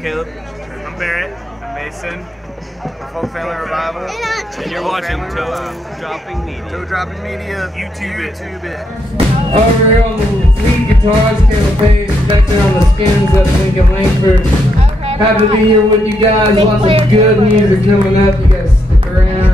Caleb. I'm Barrett. I'm Mason. Folk Family Revival. And you're watching Toe Dropping Media. Toe Dropping Media. YouTube it. YouTube it. Over here on the lead guitars, Caleb Page, back there on the skins at Lincoln Lankford. Happy to be here with you guys. Lots of good music coming up. You guys stick around.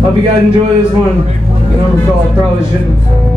Hope you guys enjoy this one. Called Probably Shouldn't.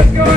Let's go.